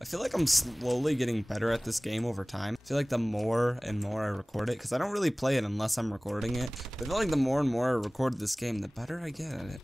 I feel like I'm slowly getting better at this game over time. I feel like the more and more I record it, because I don't really play it unless I'm recording it. But I feel like the more and more I record this game, the better I get at it.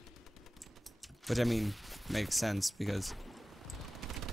Which I mean, makes sense because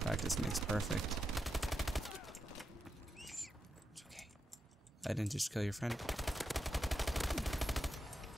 practice makes perfect. Okay. I didn't just kill your friend.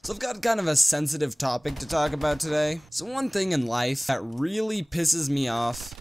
So I've got kind of a sensitive topic to talk about today. So one thing in life that really pisses me off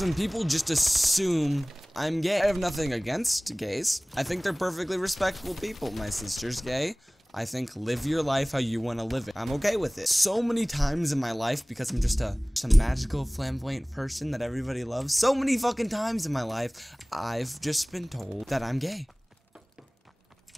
when people just assume I'm gay. I have nothing against gays. I think they're perfectly respectable people. My sister's gay. I think live your life how you want to live it. I'm okay with it. So many times in my life, because I'm just a, just a magical, flamboyant person that everybody loves, so many fucking times in my life, I've just been told that I'm gay.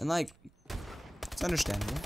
And like, it's understandable.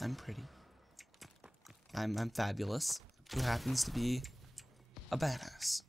I'm pretty. I'm, I'm fabulous. Who happens to be a badass.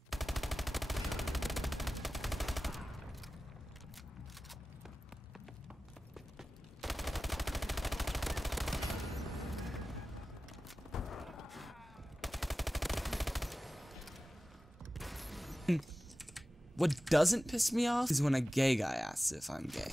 What doesn't piss me off is when a gay guy asks if I'm gay.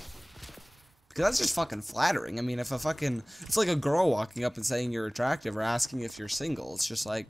Because that's just fucking flattering. I mean, if a fucking... It's like a girl walking up and saying you're attractive or asking if you're single. It's just like...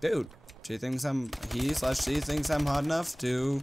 Dude, she thinks I'm... He slash she thinks I'm hot enough to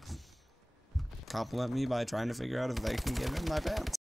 compliment me by trying to figure out if they can get in my pants.